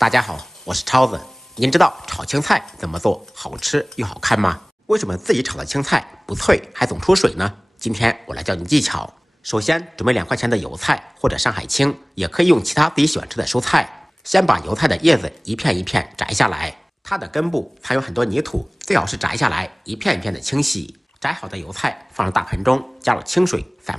大家好，我是超子。您知道炒青菜怎么做好吃又好看吗？为什么自己炒的青菜不脆还总出水呢？今天我来教你技巧。首先准备两块钱的油菜或者上海青，也可以用其他自己喜欢吃的蔬菜。先把油菜的叶子一片一片摘下来，它的根部含有很多泥土，最好是摘下来一片一片的清洗。摘好的油菜放入大盆中，加入清水，反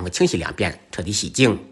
复清洗两遍，彻底洗净。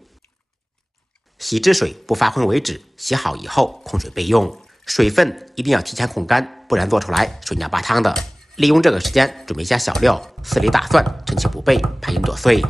洗至水不发浑为止。洗好以后控水备用，水分一定要提前控干，不然做出来水娘巴汤的。利用这个时间准备一下小料：四粒大蒜，趁其不备，拍匀剁碎。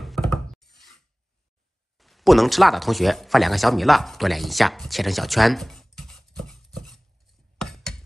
不能吃辣的同学放两个小米辣锻炼一下，切成小圈。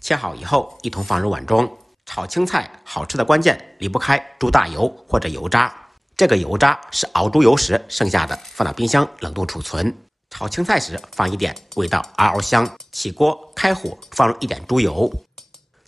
切好以后一同放入碗中。炒青菜好吃的关键离不开猪大油或者油渣，这个油渣是熬猪油时剩下的，放到冰箱冷冻储存。炒青菜时放一点，味道嗷嗷香。起锅开火，放入一点猪油，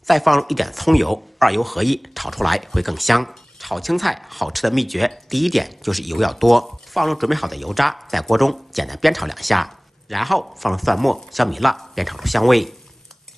再放入一点葱油，二油合一，炒出来会更香。炒青菜好吃的秘诀，第一点就是油要多。放入准备好的油渣，在锅中简单煸炒两下，然后放入蒜末、小米辣，煸炒出香味。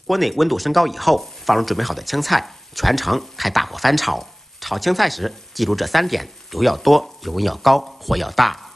锅内温度升高以后，放入准备好的青菜，全程开大火翻炒。炒青菜时记住这三点：油要多，油温要高，火要大。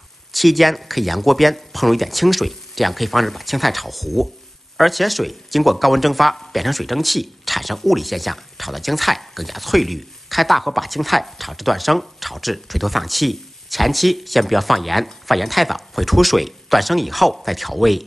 期间可以沿锅边碰入一点清水，这样可以防止把青菜炒糊。而且水经过高温蒸发，变成水蒸气，产生物理现象，炒的青菜更加翠绿。开大火把青菜炒至断生，炒至垂头丧气。前期先不要放盐，放盐太早会出水。断生以后再调味，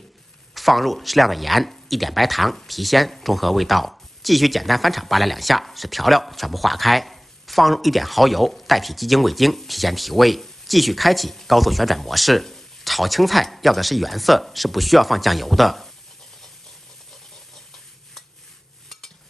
放入适量的盐，一点白糖提鲜，中和味道。继续简单翻炒扒拉两下，使调料全部化开。放入一点蚝油，代替鸡精、味精，提鲜提味。继续开启高速旋转模式，炒青菜要的是原色，是不需要放酱油的。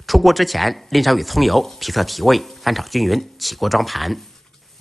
出锅之前淋上与葱油，提色提味，翻炒均匀，起锅装盘。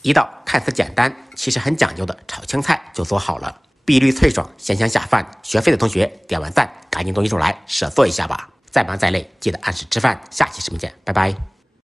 一道看似简单，其实很讲究的炒青菜就做好了，碧绿脆爽，鲜香下饭。学废的同学点完赞，赶紧动起手来，试做一下吧。再忙再累，记得按时吃饭。下期视频见，拜拜。